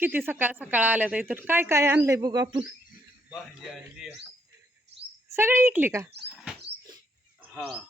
किती सकाळ सकाळ आल्या तर इथं काय काय आणलंय बघू आपण? भाजी आणली. सगळी इकली का? हा.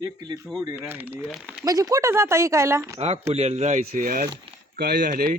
एकली थोडी राहिली म्हणजे कुठं जाता इकायला? अकोल्याला जायचंय आज. काय झालंय?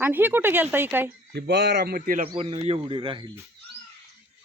आणि ही कुठं गेलता इकाय? ही बारामतीला पण एवढी राहिली.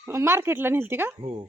मार्केटला नेलती का? हो.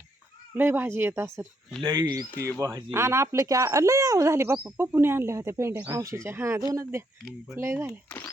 लय भाजी येत असेल. लई ती भाजी. आणि आपलं की आ- लय आव झाली बाप्पा. पप्पूने आणल्या होत्या पेंड्या मावशीच्या. हा दोनच द्या. मग बरं. लय झाले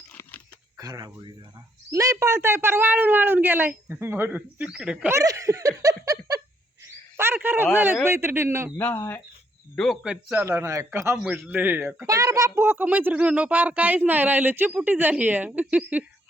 खराब होईल जरा. लय पळताय पार वाळून वाळून गेलाय. म्हणून तिकडे पार खराब अरे. मैत्रिणींनो. नाही डोकं चला नाही कामच लय पार बापू हो का मैत्रिणींनो पार काहीच नाही राहिलं चिपुटी झाली.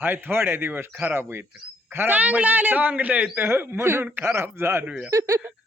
हाय थोड्या दिवस खराब येत खराब चांगलं म्हणजे आले. चांगलं येत म्हणून खराब झालूया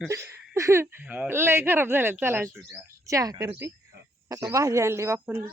लय खराब झाल्यात चला. चहा करते. आता भाजी आणली बापूंनी.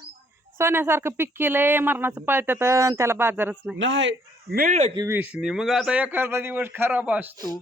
सोन्यासारखं पीक केलंय मरणाचं पळत्यात अन त्याला बाजारच नाही. नाही मिळलं की वीसनी मग आता एखादा दिवस खराब असतो.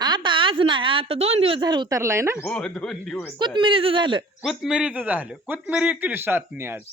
आता आज नाही आता दोन दिवस झालं उतरलाय ना. हो दोन दिवस. कोथमिरीचं झालं. कोथमिरीचं झालं. कोथमिरी इकली सातनी आज.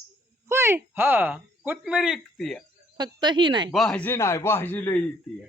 होय? हा कोथमिरी इकती फक्त ही नाही. भाजी नाही भाजी लई इकती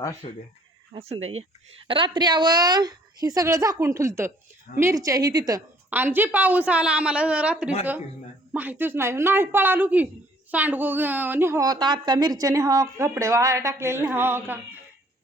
असू दे. असू द्या या. रात्री आव ही सगळं झाकून ठुलतं. मिरच्या ही तिथं. आणि जे पाऊस आला आम्हाला रात्रीचं माहितीच नाही. नाही. पळालो की सांडगो नेहो तात का मिरच्या नेहो कपडे वाळायला टाकलेले नेहो का?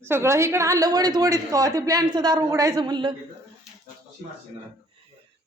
सगळं इकडं आणलं वडीत वडीत कवा ते प्लॅनचं दार उघडायचं म्हणलं.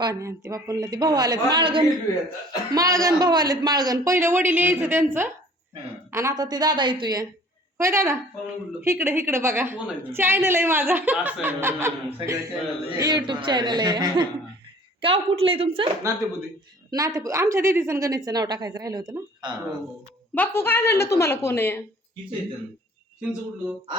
पाणी आणते बापूनला ते भाऊ आलेत माळगण. माळगण भाऊ आलेत माळगण. पहिलं वडील यायचं त्यांचं. आणि आता ते दादा येतोय. होय दादा? इकडे इकडे बघा. चॅनल आहे? माझा. युट्यूब चॅनल आहे. गाव कुठलं आहे तुमचं? नाते आमच्या दिदीचं आणि गणेशचं नाव टाकायचं राहिलं होतं ना? बापू काय झालं तुम्हाला कोण आहे?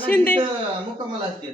शिंदे. मुकामाला असते.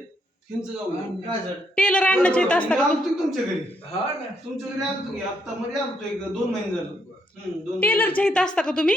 गाजर टेलर आणण्याच्या इथं असता का आलतो की तुमच्या घरी? हा ना. तुमच्या घरी आलतो की आता मध्ये आलतो एक दोन महिने झालं. हम्म, दोन टेलरच्या इथं असता का तुम्ही?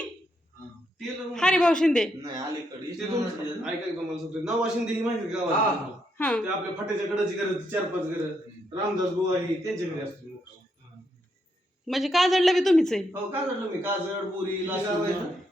टेलर हरिभाऊ शिंदे. नाही अलीकडे. इथे तुमचं ऐका की तुम्हाला सांगतो. नवा शिंदे ही माहिती का गावात? हा. ते आपल्या फाट्याच्या कडाची घरं चार पाच घरं रामदास बुवा आहे त्यांच्या घरी असतो. म्हणजे काजळला बी तुम्हीच आहे. हो का झालं मी. काजळ बोरी लासूर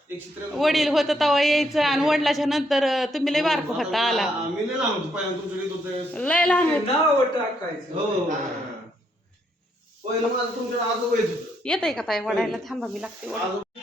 एकशे त्रेपन्न. वडील होतं तेव्हा यायचं आणि वडिलाच्या नंतर तुम्ही लय बारक होता आला. हा, मी लय लहान होतो पहिल्यांदा तुमच्याकडे येत होतो लय लहान होत. नाव टाकायचं. हो. पहिलं माझं तुमच्याकडे आजोबा येत होतं. येत आहे का ताई? वडायला थांबा मी लागते वडायला. आजोबा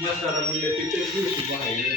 म्हातारा म्हणलं तिथे दिवशी बाहेर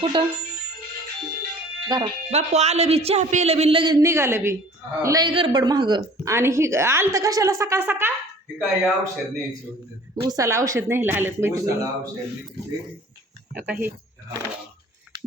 कुठं? बरं बापू आलं बी चहा पिलं बी लगेच निघालं बी. लय गडबड महाग. आणि ही आलं तर कशाला सकाळ सकाळ? हे काय औषध न्यायचं होतं. उसाला औषध न्यायला आलेत उसाला माहिती औषध न्यायचे. काही हा?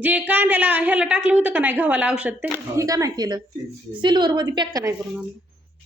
जे कांद्याला ह्याला टाकलं होतं का नाही गव्हाला औषध ते ही. का नाही केलं. तेच आहे. सिल्वर मध्ये पॅक का नाही करून आणलं?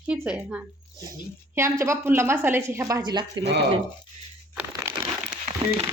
हीच आहे हा. हे आमच्या बापूंला मसाल्याची ह्या भाजी लागते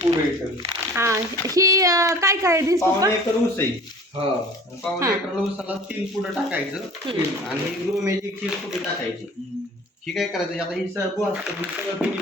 पुढे येतं. हा ही अं, काय काय दिस पावणे एकर ऊस आहे. हा पावणे हा. एकर ऊसाला तीन फुटं टाकायचं. आणि ग्रो मॅजिक तीन फुटं टाकायची. ही काय करायचं आता ही सर्व असतं ही सगळं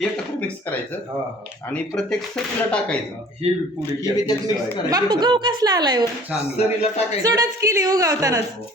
एकत्र मिक्स करायचं. हा, हा. आणि प्रत्येक सरीला टाकायचं. ही बी पुढे ही बी त्यात मिक्स बापू गहू कसला आलाय व? चांगलं. सरीला टाकायचं. चुडच केली उगावतानाच हो, हो.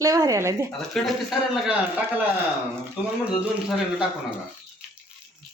लय भारी आलाय आता कडक साऱ्याला का टाकायला तुम्हाला म्हणतो दोन साऱ्याला टाकू नका.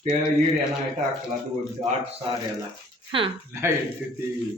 टाकला दोन आठ साऱ्याला हा. नाही तर ते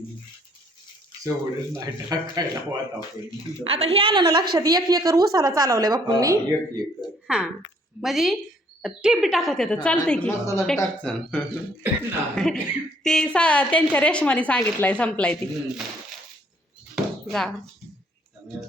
सवडच नाही टाकायला वातावरण. आता हे आलं ना लक्षात एक एकर उसाला चालवलंय बापूंनी. एक एकर. हा. म्हणजे टेप बी टाकत येतं चालतंय की. ते सा त्यांच्या रेशमाने सांगितलंय संपलाय ती. जा.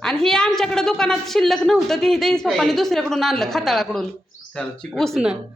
आणि हे आमच्याकडे दुकानात शिल्लक नव्हतं ते पप्पाने दुसऱ्याकडून आणलं खताळाकडून. उसनं.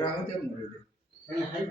राहू द्या मरू दे.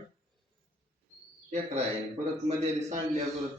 एकर आहे परत मध्ये सांडल्या परत.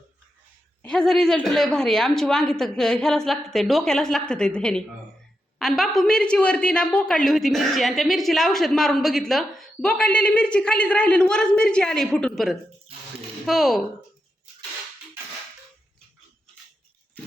ह्याचा रिझल्ट लय भारी आहे. आमची वांगी तर ह्यालाच लागतं ते डोक्यालाच लागतं ते ह्यानी. हा. आणि बापू मिरचीवरती ना बोकाडली होती मिरची आणि त्या मिरचीला औषध मारून बघितलं. बोकाडलेली मिरची खालीच राहिली आणि वरच मिरची आली फुटून परत. हो.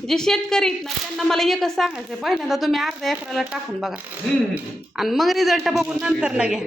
जे शेतकरी आहेत ना त्यांना मला एकच सांगायचं पहिल्यांदा तुम्ही अर्ध्या एकराला टाकून बघा. आणि मग रिझल्ट बघून नंतर ना घ्या.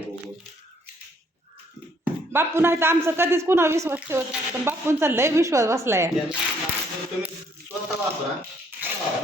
बापू नाही तर आमचा कधीच कुणा विश्वास ठेवत नाही पण बापूंचा लय विश्वास बसलाय तुम्ही स्वतः वापरा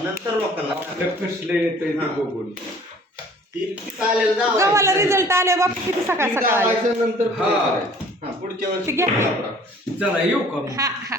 नंतर लोकांना. गव्हाला रिझल्ट आले बापू किती सकाळ सकाळ आले नंतर हा. हा, पुढच्या वर्षी ठीक आहे. वापरा. चला येऊ का मग? हा हा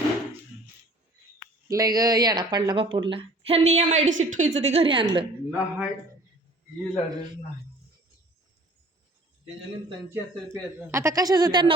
लय ग येडा पडला बापूरला ह्यांनी एम आय डी सी ठोईचं ते घरी आणलं नाही इलाजच नाही आता कशाचं त्यांना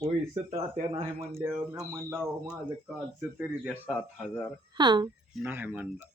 पैसे तात्या नाही म्हणल्यावर मी म्हणलं माझं कालचं तरी द्या सात हजार. हा. नाही म्हणला.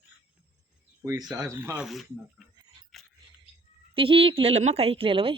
पैसा आज मागूच नका. ती ही इकलेलं मका इकलेलं वय.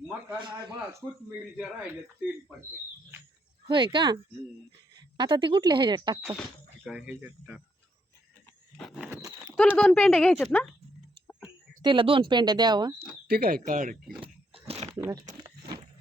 मका नाही बा कोथमिरीच्या राहिले तेल पडले. होय का? आता ती कुठल्या ह्याच्यात टाकतो काय ह्याच्यात टाक. तुला दोन पेंड्या घ्यायच्यात ना? तिला दोन पेंड्या द्यावं. ते काय काढ की.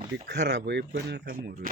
ते खराब आहे पण आता मरू.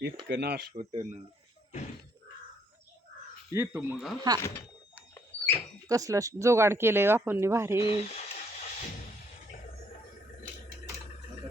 इतकं नाश होत ना. येतो मग हा? कसलं जोगाड केलंय आपण भारी.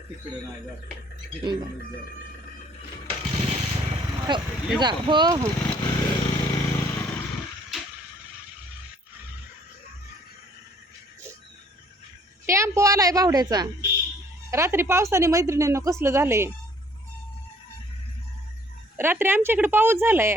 तिकडे नाही. हो जा हो हो. टेम्पो आलाय बावड्याचा रात्री पावसाने मैत्रिणींना कसलं झालंय? रात्री आमच्या इकडे पाऊस झालाय.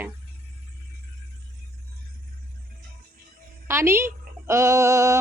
आणि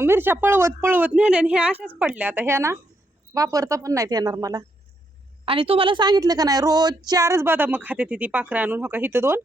मिरच्या पळवत पळवत नेल्या आणि ह्या अशाच पडल्या. आता ह्या ना वापरता पण नाहीत येणार मला. आणि तुम्हाला सांगितलं का नाही रोज चारच बदाम खाते ती पाखरं आणून. हो का? हिथं दोन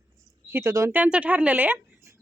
हिथं दोन. त्यांचं ठरलेलं आहे.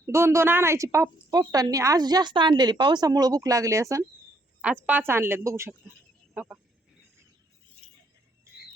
दोन दोन आणायची पा पोपटांनी आज जास्त आणलेली. पावसामुळं भूक लागली असं आज पाच आणलेत बघू शकता. हो का?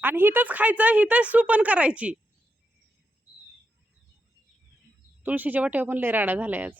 आणि हिथंच खायचं हिथंच सुपन करायची. तुळशीच्या वाट्यावर पण लय राडा झालाय आज.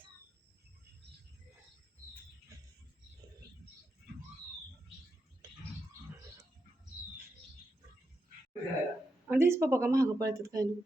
आधीच बाबा का महाग पळतात काय नाही.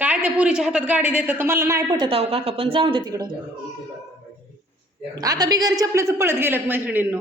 काय ते पुरीच्या हातात गाडी देतात तर मला नाही पटत आहो काका पण जाऊन दे तिकडं. आता बिगर चपल्याचं पळत गेल्यात मैत्रिणींनो.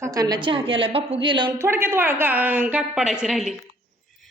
काकांना चहा केलाय बापू गेला आणि थोडक्यात वा गा- गाठ पडायची राहिली.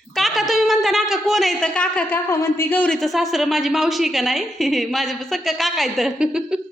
काका तुम्ही म्हणता ना का कोण आहे तर काका काका म्हणते गौरीचं सासरं माझी मावशी का नाही? माझे सक्क काका आहेत.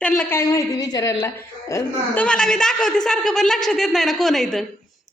त्यांना काय माहिती विचारायला. तुम्हाला मी दाखवते सारखं पण लक्षात येत नाही ना कोण आहे तर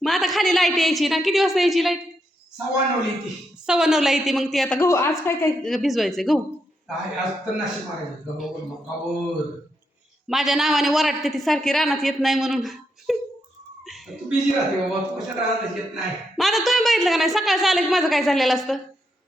मग आता खाली लाइट यायची ना किती वाजता यायची लाइट? सव्वा ती सव्वा नऊला येते मग ती आता गहू आज काय काय भिजवायचं गहू? काय आज तर नाशिक मारायचं गबावर मकावर माझ्या नावाने वराटते ती सारखी रानात येत नाही म्हणून. तू बिझी राहते बाबा तू कशाला राहत येत नाही. माझं तुम्ही बघितलं का नाही? सकाळचं आलं की माझं काय चाललेलं असतं?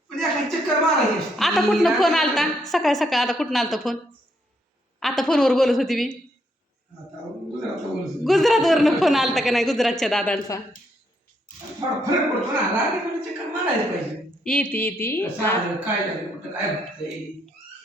पण एखादी चक्कर मारायची आता कुठनं फोन आलता? सकाळ सकाळ आता कुठनं आलता फोन आता फोनवर बोलत होती मी. आता गुजरातला बोलतो. गुजरातवरनं फोन आलता का नाही? गुजरातच्या दादांचा. थोडा फरक पडतो ना. पण चक्कर मारायला पाहिजे. येते येते. काय झालं कुठं काय होतंय.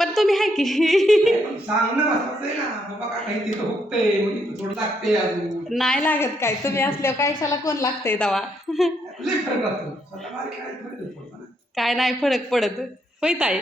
पण तुम्ही आहे की? पण सांगणं महत्वाचं आहे ना. बाबा काय काही तिथं हुकतंय मग इथं थोडं लागतंय अजून. नाही लागत काय. तुम्ही असल्यावर काय कशाला कोण लागतंय दवा लय फरक राहतो स्वतः बारीक काय फरक पडतो ना. काय नाही फरक पडत. होय ताई?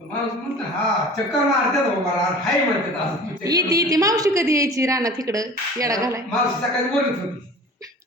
माणूस म्हणतो हा चक्कर मारतात बाबा रान हाय म्हणतात असं. येते येते. मावशी कधी यायची रानात इकडं? येडा घालाय. माणूस सकाळी बोलत होती.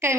काय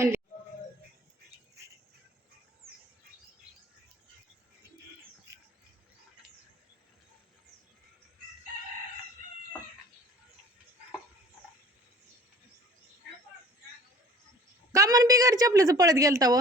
म्हणली का बिगर चपल्याचं पळत गेलता व.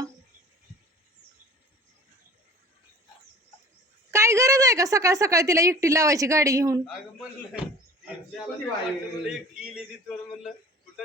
काय गरज आहे का सकाळ सकाळ तिला एकटी लावायची गाडी घेऊन? कुठं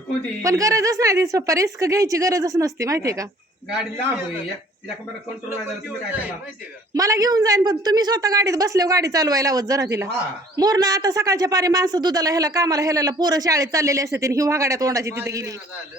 कुठं पण गरजच नाही पप्पा रिस्क घ्यायची गरजच नसते माहितीये का? गाडी लांब आहे एखाद्या कंट्रोल नाही झालं तुम्ही काय करणार? माहितीये का? मला घेऊन जाईन पण तुम्ही स्वतः गाडीत बसल्यावर गाडी चालवायला लावत जरा तिला. हा. मोरना आता सकाळच्या पारी माणसं दुधाला ह्याला कामाला ह्याला पोरं शाळेत चाललेली असते ही वागाड्या तोंडाची तिथे गेली. झालं.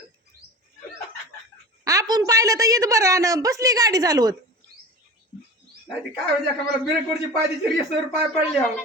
आपण पाहिलं तर येत बरं आणि बसली गाडी चालवत. नाही ते काय म्हणजे का मला रेसवर पाय पडले अहो.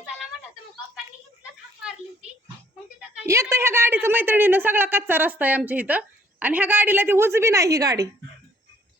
एक तर ह्या गाडीचं मैत्रिणीनं सगळा कच्चा रस्ता आहे आमच्या इथं आणि ह्या गाडीला ती उजवी नाही ही गाडी.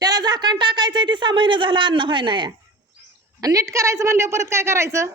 त्याला झाकण टाकायचंय ती सहा महिने झालं अन्न व्हाय नाही. आणि नीट करायचं म्हणल्यावर परत काय करायचं?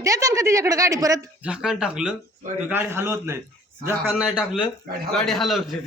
द्यायचं का तिच्याकडे गाडी परत? झाकण टाकलं तर गाडी हलवत नाही. झाकण नाही टाकलं गाडी हलवते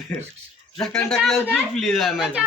झाकण टाकल्यावर झोपली जाय माझी.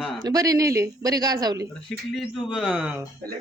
हा. बरी नेली बरी गाजावली. शिकली तू ग.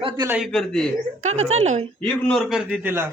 का तिला हे करते? काका चाललं होय इग्नोर करते तिला.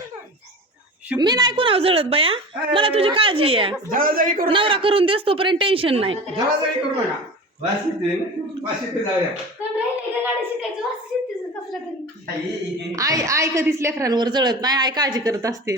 मी नाही कुणावर जळत बाया. मला तुझी काळजी आहे. जळाजळी करू नवरा करून देस तोपर्यंत टेन्शन नाही. जळाजळी करू नका. वास येते ना? वाशित जाऊया. पण राहिले का गाडी शिकायचं? वास येते कसला तरी? आई, आई आई. कधीच लेकरांवर जळत नाही. आई काळजी करत असते.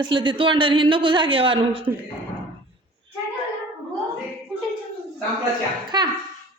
तसलं ते तोंडण हे नको जागे ठेवला? हो खा.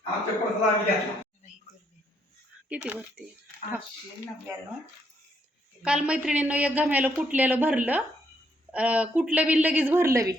आमच्या परतला आम्ही घेतला किती भरते काल मैत्रिणीनं एक गम्याला कुटलेलं भरलं कुठलं बी लगेच भरलं बी.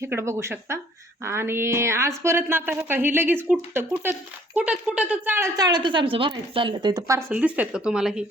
इकडं बघू शकता. आणि आज परत ना आता हो का ही लगेच कुठत कुठत कुठत कुठत चाळत चाळतच आमचं भरायचं चाललं तर इथं पार्सल दिसतात का तुम्हाला ही?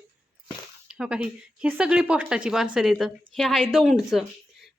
हो का ही? ही सगळी पोस्टाची पार्सल येतं हे आहे दौंडचं.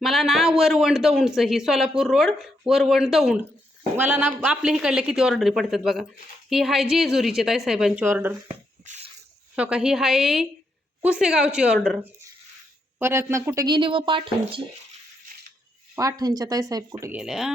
मला ना वरवंड दौंडचं ही सोलापूर रोड वरवंड दौंड. मला ना आपल्या इकडल्या किती ऑर्डरी पडतात बघा. ही हाय जेजुरीची ताईसाहेबांची ऑर्डर हो का ही हाय कुसेगावची ऑर्डर परत ना कुठं गेली व पाठणची? पाठणच्या ताईसाहेब कुठं गेल्या?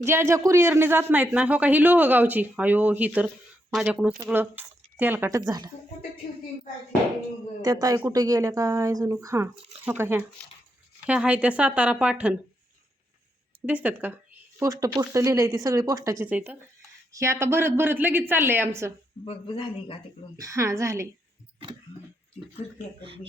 ज्या ज्या कुरिअरने जात नाहीत ना हो का ही लोहगावची अयो ही तर माझ्याकडून सगळं तेलकाटच झालं. त्या ताई कुठे गेल्या काय जणू हां हो का ह्या. ह्या आहे त्या सातारा पाठण. दिसतात का? पोस्ट पोस्ट लिहिलंय ती सगळी पोस्टाचीच आहे तर हे आता भरत भरत लगेच चाललंय आमचं. बघ झाली का तिकडून? हां झाले.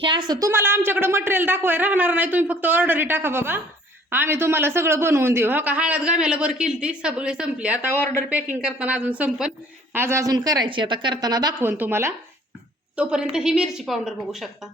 हे असं तुम्हाला आमच्याकडे मटेरियल दाखवाय राहणार नाही तुम्ही फक्त ऑर्डरी टाका बाबा. आम्ही तुम्हाला सगळं बनवून देऊ. हो का? हळद घाम्याला बरं केली ती सगळी संपली. आता ऑर्डर पॅकिंग करताना अजून संपन. आज अजून करायची. आता करताना दाखवून तुम्हाला. तोपर्यंत ही मिरची पावडर बघू शकता.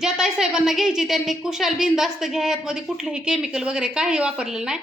ज्या ताईसाहेबांना घ्यायची त्यांनी कुशाल बिंदास्त घ्या यातमध्ये कुठलंही केमिकल वगैरे काही वापरलेलं नाही.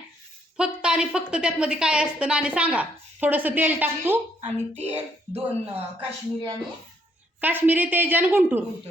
फक्त आणि फक्त त्यातमध्ये काय असतं ना आणि सांगा. थोडंसं तेल टाक तू. आणि तेल दोन अं, काश्मीरी आणि काश्मीरी तेज आणि गुंटूर. गुंट.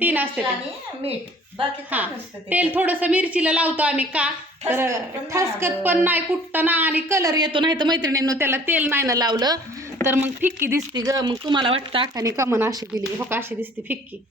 तीन असते ते. आणि मीठ. बाकी हा. नसतं. तेल थोडंसं मिरचीला लावतो आम्ही का? तर ठसकत पण नाही ठसकत अगं. पण नाही कुठताना आणि कलर येतो. नाही तर मैत्रिणींनो त्याला तेल नाही ना लावलं. तर मग फिक्की दिसते ग. मग तुम्हाला वाटतं आखाने कमन अशी दिली हो का अशी दिसते फिक्की?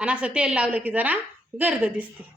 आणि असं तेल लावलं की जरा गर्द दिसते.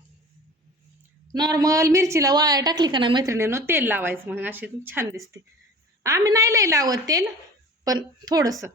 नॉर्मल मिरचीला वाया टाकली का नाही मैत्रिणींनो तेल लावायचं मग अशी छान दिसते. आम्ही नाही लई लावत तेल पण थोडंसं.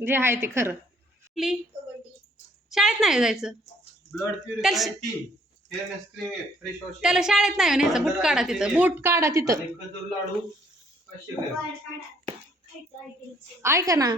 जे आहे ते खरं. ली. शाळेत नाही जायचं? ब्लड त्याला शाळेत नाही न्यायचं बूट काढा तिथं बूट काढा तिथं. ऐका ना.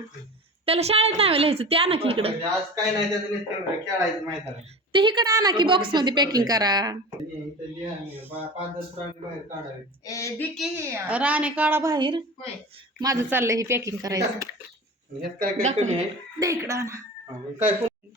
त्याला शाळेत नाही लिहायचं ते आणा की इकडं. ते इकडं आणा की बॉक्समध्ये पॅकिंग करा. ए, दे की हे, अं, राणे काढा बाहेर. होय. माझं चाललंय हे पॅकिंग करायचं. आणि ह्यात काय काय दाखव. कमी आहे? दे इकडं आणा. हा, मग काय कोण-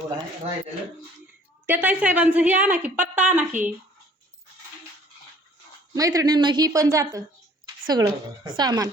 एवढं आहे राहिलेलं. त्या ताई साहेबांचं हे आणा की पत्ता आणा की. मैत्रिणींना ही पण जातं सगळं सामान.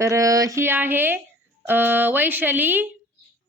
तर अं, ही आहे अं, वैशाली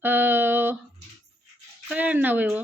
अं, काय नाव आहे व?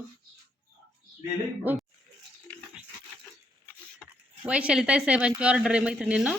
वैशाली ताईसाहेबांची ऑर्डर आहे मैत्रिणींना.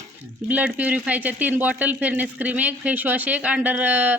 ब्लड प्युरिफायच्या तीन बॉटल फेअरनेस क्रीम एक फेस वॉश एक अंडर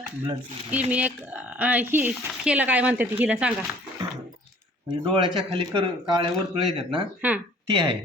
क्रीम एक अं, ही हिला काय म्हणते ती हिला सांगा. म्हणजे डोळ्याच्या खाली कर काळ्या वर्तुळ येतात ना? हां. ती आहे.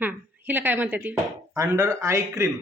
हां. हिला काय म्हणते ती? अंडर आय क्रीम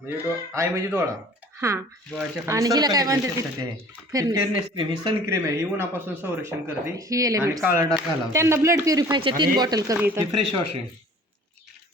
म्हणजे डो आय म्हणजे डोळा. हां. डोळ्याच्या आणि हिला काय म्हणते ती? फेअरनेस फेअरनेस क्रीम ही सन क्रीम आहे. ही उन्हापासून संरक्षण करते. ही आणि एलिमेंट काळा डाग घाला. त्यांना ब्लड प्युरिफायच्या तीन आणि बॉटल कमी ही येतात फ्रेश वॉश आहे.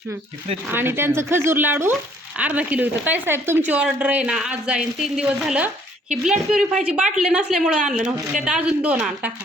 हं. ही आणि त्यांचं खजूर लाडू अर्धा किलो येतं ताईसाहेब तुमची ऑर्डर आहे ना आज जाईन. तीन दिवस झालं. ही ब्लड प्युरिफायची बाटली नसल्यामुळं आणलं नव्हतं. त्यात अजून दोन आण टाका.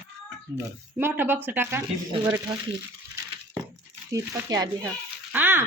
बरं. मोठा बॉक्स टाका. बरं ठेवा की. ती आधी हा. हा.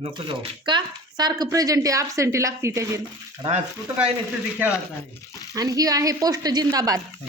नको जाऊ. का? सारखं प्रेझेंटी absentee लागती त्याची. राज कुठं काय नसतं ते खेळात नाही. आणि ही आहे पोस्ट जिंदाबाद. हं.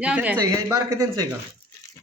जाऊ त्यांचं हे बारकं त्यांचं आहे का?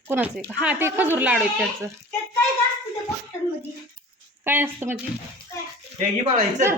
कोणाचं आहे? हा ते खजूर लाडू आहेत त्यांचं. त्यात काय असतं त्या पोस्टरमध्ये? काय असतं म्हणजे? काय असतं? हे घे बाळायचं.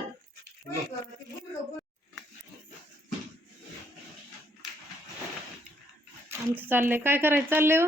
आमचं चाललंय. काय करायचं चाललंय हो?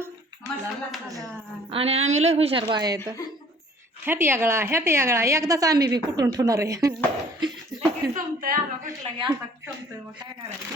आणि आम्ही लय हुशार बाया आहेत. ह्यात यागळा ह्यात यागळा एकदाच आम्ही बी कुठून ठेवणार आहे?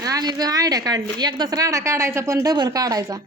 आम्ही बी आयडिया काढली एकदाच राडा काढायचा पण डबल काढायचा.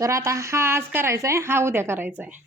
तर आता हा आज करायचा आहे हा उद्या करायचा आहे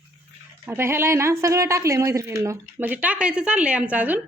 आता ह्याला आहे ना सगळं टाकलंय मैत्रिणींनं. म्हणजे टाकायचं चाललंय आमचं अजून.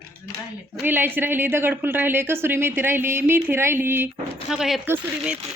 विलायची राहिली दगडफूल राहिले कसुरी मेथी राहिली मेथी राहिली. हा का ह्यात कसुरी मेथी.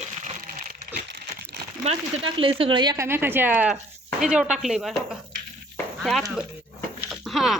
बाकीचं टाकलंय सगळं एकामेकाच्या ह्याच्यावर टाकलंय बा हो का हे आत हां.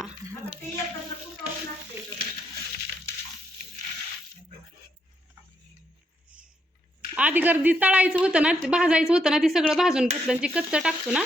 आधी गर्दी तळायचं होतं ना भाजायचं होतं ना ते सगळं भाजून घेतलं आणि जे कच्चं टाकतो ना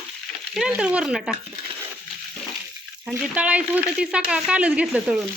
ते नंतर वरनं टाकतो. आणि जे तळायचं होतं ते सकाळ कालच घेतलं तळून.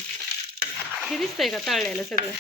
हे दिसतंय का तळलेलं सगळं?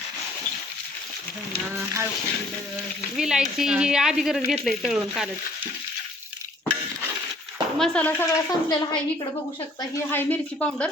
विलायची ही आधी गरज घेतलंय तळून कालच. मसाला सगळा संपलेला आहे. इकडं बघू शकता ही हाय मिरची पावडर.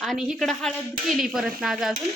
आणि इकडं हळद केली परत ना आज अजून.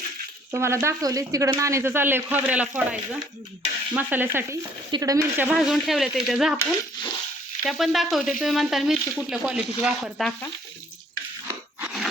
तुम्हाला दाखवले तिकडं नाण्याचं चाललंय खोबऱ्याला फोडायचं. मसाल्यासाठी तिकडं मिरच्या भाजून ठेवल्या त्या झाकून. त्या पण दाखवते तुम्ही म्हणता मिरची कुठल्या क्वालिटीची वापरता का?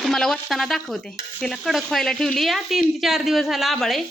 तुम्हाला वाचताना दाखवते. तिला कडक व्हायला ठेवली. या तीन ते चार दिवस झाला आबाळ आहे.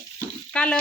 काल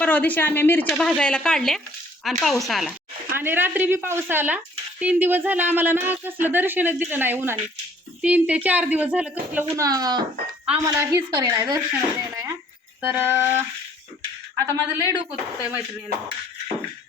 परवा दिवशी आम्ही मिरच्या भाजायला काढल्या आणि पाऊस आला. आणि रात्री बी पाऊस आला. तीन दिवस झाला आम्हाला ना कसलं दर्शनच दिलं नाही उन्हाने. तीन ते चार दिवस झालं कसलं अं, आम्हाला हीच करे नाही दर्शनच द्यायला या तर आता माझं लय डोकं दुखतंय मैत्रिणीनं.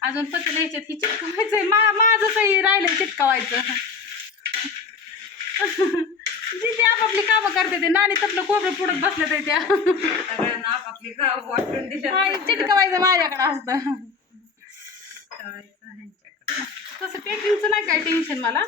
अजून पत्र ह्याच्यात ही चिटकवायचंय मा माझं काही राहिलं चिटकवायचं जिथे आपापली कामं करते ते नानी तपलं कोबरं पुढत बसले ते त्या. सगळ्यांना आपापली वाटून चिटकवायचं माझ्याकडे असतं. तसं पेकिंगचं नाही काय टेन्शन मला.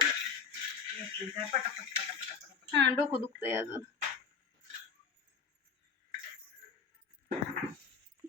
हा डोकं दुखतंय अजून.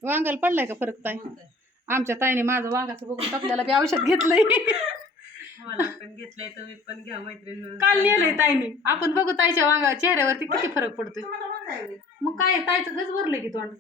वांगाला पडलाय का फरक ताई? आमच्या ताईने माझं वांगाचं बघून आपल्याला बी औषध घेतलंय. मला पण घेतलंय तुम्ही पण घ्या मैत्रीण काल नेलंय ताईने. आपण बघू ताईच्या वांगा चेहऱ्यावरती किती फरक पडतोय. मग काय ताईचं गज भरलंय की तोंड?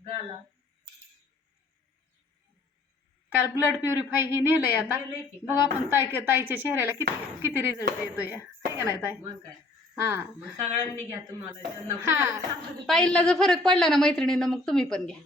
गाला काल ब्लड प्युरिफाय ही नेलंय आता. बघू आपण ताई ताईच्या चेहऱ्याला किती किती रिझल्ट येतोय. हाय का नाही ताई? मग काय? हा. मग सगळ्यांनी घ्या तुम्हाला ज्यांना हा. ताईला जर फरक पडला ना मैत्रिणीनं मग तुम्ही पण घ्या.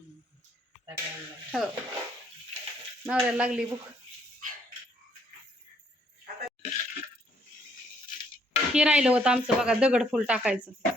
सगळ्यांना. हो. नवऱ्याला लागली बुक हे राहिलं होतं आमचं बघा दगड फुल टाकायचं.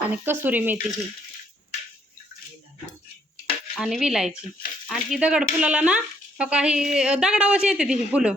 आणि कसुरी मेथी ही. आणि विलायची. आणि ही दगड फुलाला ना हो का ही दगडावरची येते ती ही फुलं.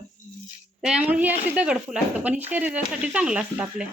त्यामुळे ही अशी दगड फुलं असतं पण ही शरीरासाठी चांगलं असतं आपल्या.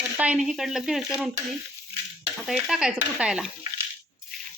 तर ताईने हिकडलं भेळ करून ठेवली. आता हे टाकायचं कुटायला.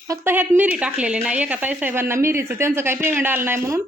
फक्त ह्यात मिरी टाकलेली नाही. एका ताईसाहेबांना मिरीचं त्यांचं काही पेमेंट आलं नाही म्हणून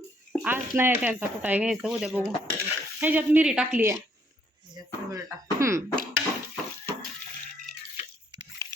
आज नाही त्यांचा कुटाय घ्यायचं. उद्या बघू. ह्याच्यात मिरी टाकली आहे.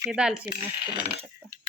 हे दालचिनी असते बघू शकता.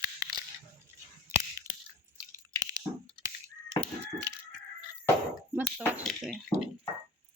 मस्त वाटतोय.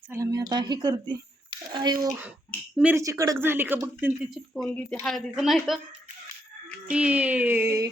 चला मी आता हे करते. अयो मिरची कडक झाली का बघते ती चिटकवून घेते हळदीचं नाही तर ती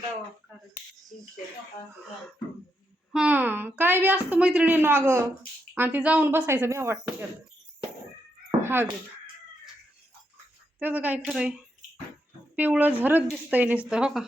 हां काय बी असतं मैत्रिणीनं अगं. आणि ती जाऊन बसायचं बी वाटतं त्याला. हळदी त्याचं काय खरंय? पिवळं झरत दिसतंय नुसतं हो का?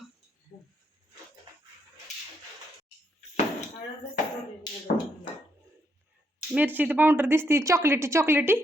मिरची पावडर दिसती चॉकलेटी चॉकलेटी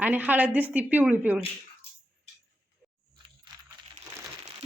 आणि हळद दिसती पिवळी पिवळी.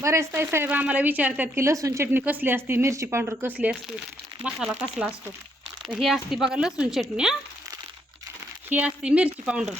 बरेच ताई साहेब आम्हाला विचारतात की लसूण चटणी कसली असते मिरची पावडर कसली असते? मसाला कसला असतो? तर ही असते बघा लसूण चटणी हा. ही असते मिरची पावडर.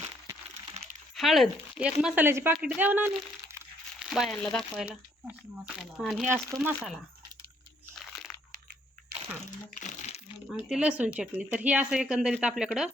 हळद. एक मसाल्याची पाकिट द्यावं ना आणि बायांना दाखवायला. आणि हे असतो मसाला. हां. आणि ती लसूण चटणी. तर ही असं एकंदरीत आपल्याकडं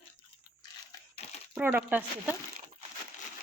प्रोडक्ट असते तर.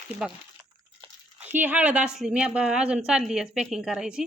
ती बघा. ही हळद असली मी अजून चालली आहे पॅकिंग करायची.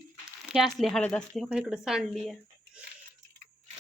ही असली हळद असते. हो इकडं सांडली आहे.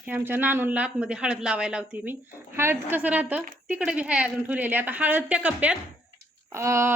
हे आमच्या नानूनला आतमध्ये हळद लावायला लावते मी. हळद कसं राहतं? तिकडे बी आहे अजून ठेवलेली आता हळद त्या कप्प्यात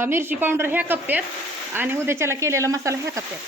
मिरची पावडर ह्या कप्प्यात आणि उद्याच्याला केलेला मसाला ह्या कप्प्यात.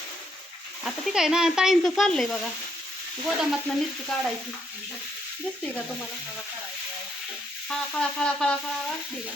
आता ती काय ना ताईंचं चाललंय बघा. गोदामातनं मिरची काढायची. दिसते का तुम्हाला? हा खळा खळा खळा खळा वाटते का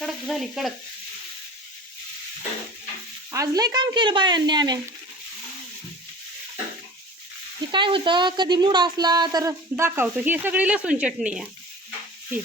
कडक झाली कडक. आज लय काम केलं बायांनी आम्ही. हे काय होतं कधी मूड असला तर दाखवतो. ही सगळी लसूण चटणी आहे. ही.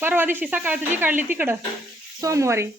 परवा दिवशी सकाळ तुझी काढली तिकडं सोमवारी.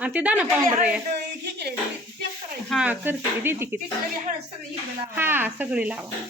आणि ते दाना पावडर आहे. हा करते की देते किती हा सगळी लावा.